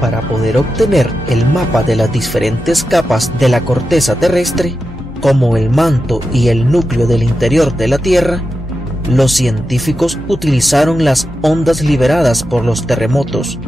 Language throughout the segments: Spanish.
Para poder obtener el mapa de las diferentes capas de la corteza terrestre, como el manto y el núcleo del interior de la Tierra, los científicos utilizaron las ondas liberadas por los terremotos,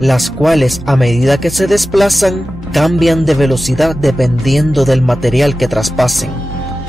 las cuales a medida que se desplazan cambian de velocidad dependiendo del material que traspasen,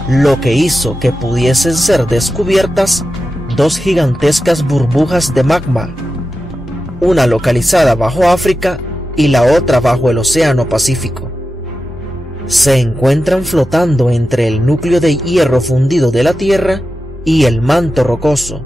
lo que hizo que pudiesen ser descubiertas dos gigantescas burbujas de magma, una localizada bajo África y la otra bajo el Océano Pacífico. Se encuentran flotando entre el núcleo de hierro fundido de la Tierra y el manto rocoso,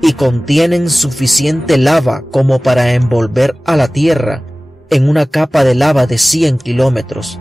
y contienen suficiente lava como para envolver a la Tierra en una capa de lava de 100 kilómetros.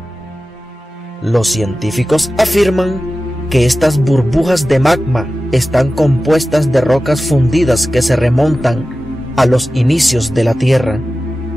Los científicos afirman que estas burbujas de magma están compuestas de rocas fundidas que se remontan a los inicios de la Tierra,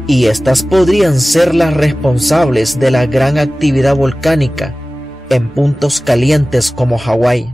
y estas podrían ser las responsables de la gran actividad volcánica en puntos calientes como Hawái.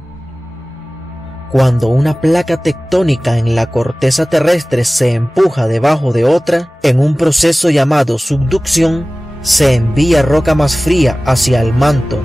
Cuando una placa tectónica en la corteza terrestre se empuja debajo de otra, en un proceso llamado subducción, se envía roca más fría hacia el manto.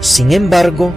Sin embargo,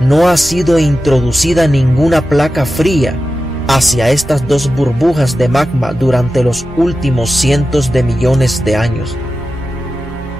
no ha sido introducida ninguna placa fría hacia estas dos burbujas de magma durante los últimos cientos de millones de años.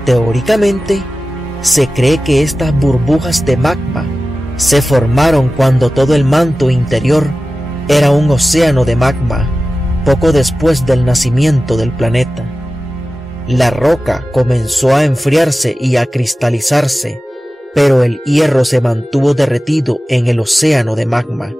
Teóricamente, se cree que estas burbujas de magma se formaron cuando todo el manto interior era un océano de magma poco después del nacimiento del planeta. La roca comenzó a enfriarse y a cristalizarse, pero el hierro se mantuvo derretido en el océano de magma.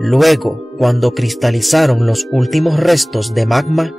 Luego, cuando cristalizaron los últimos restos de magma,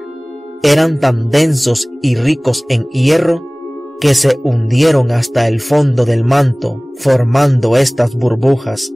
eran tan densos y ricos en hierro que se hundieron hasta el fondo del manto, formando estas burbujas.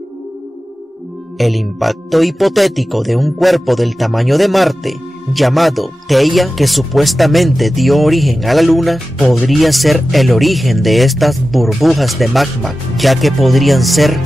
El impacto hipotético de un cuerpo del tamaño de Marte, llamado Theia, que supuestamente dio origen a la Luna, podría ser el origen de estas burbujas de magma, ya que podrían ser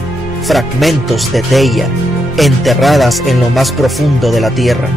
fragmentos de Theia, enterradas en lo más profundo de la Tierra.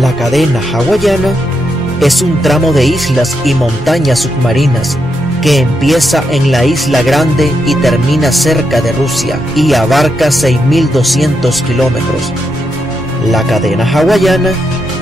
La cadena hawaiana es un tramo de islas y montañas submarinas que empieza en la isla grande y termina cerca de Rusia y abarca 6.200 kilómetros. La cadena hawaiana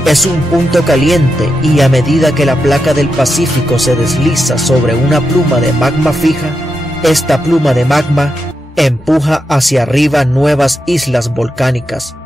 es un punto caliente y a medida que la placa del Pacífico se desliza sobre una pluma de magma fija, esta pluma de magma empuja hacia arriba nuevas islas volcánicas.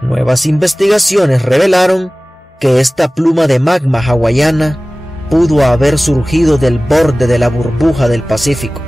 Nuevas investigaciones revelaron que esta pluma de magma hawaiana pudo haber surgido del borde de la burbuja del Pacífico.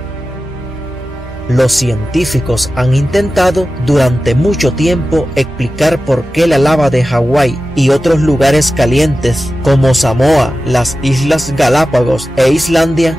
Los científicos han intentado durante mucho tiempo explicar por qué la lava de Hawái y otros lugares calientes como Samoa, las Islas Galápagos e Islandia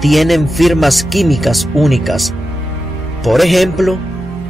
tienen firmas químicas únicas. Por ejemplo,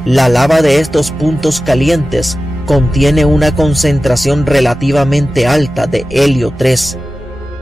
la lava de estos puntos calientes contiene una concentración relativamente alta de helio 3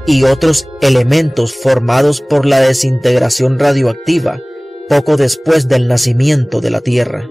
y otros elementos formados por la desintegración radioactiva poco después del nacimiento de la Tierra.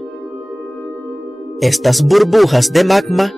Estas burbujas de magma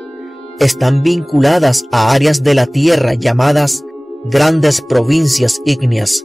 están vinculadas a áreas de la Tierra llamadas grandes provincias ígneas,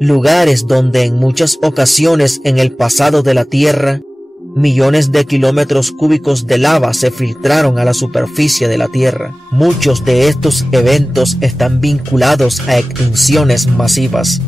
lugares donde en muchas ocasiones en el pasado de la Tierra Millones de kilómetros cúbicos de lava se filtraron a la superficie de la Tierra. Muchos de estos eventos están vinculados a extinciones masivas.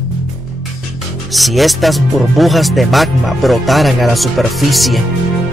Si estas burbujas de magma brotaran a la superficie,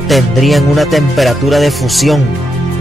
tendrían una temperatura de fusión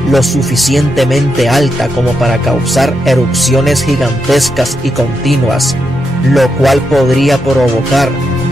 lo suficientemente alta como para causar erupciones gigantescas y continuas, lo cual podría provocar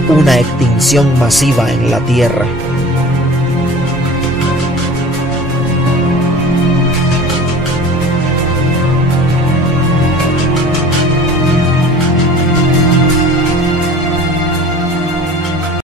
una extinción masiva en la Tierra.